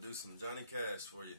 do some Johnny Cash for you.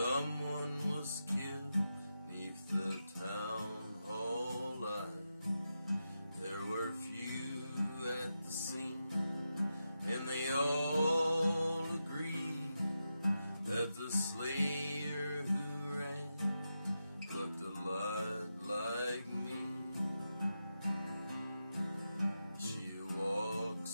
Someone was killed.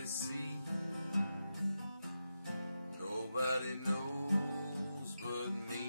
nobody see. Nobody knows but me.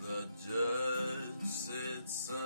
The judge said, son,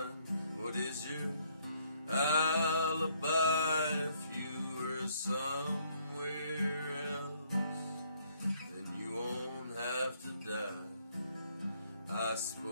what is your alibi if you were somewhere else? Then you won't have to die. I suppose.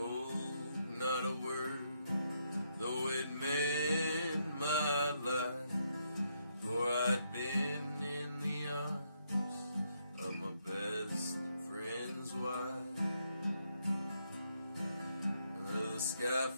the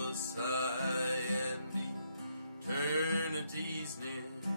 of sigh and eternity's near.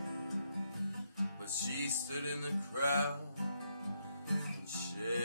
But she stood in the crowd and shared.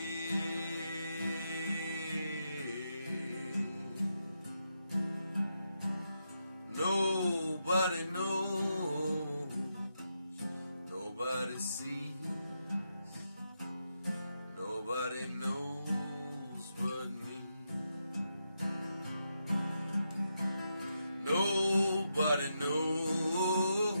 Nobody knows.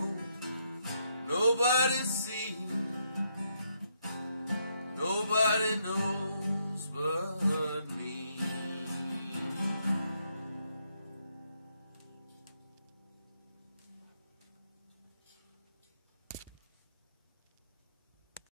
Nobody sees.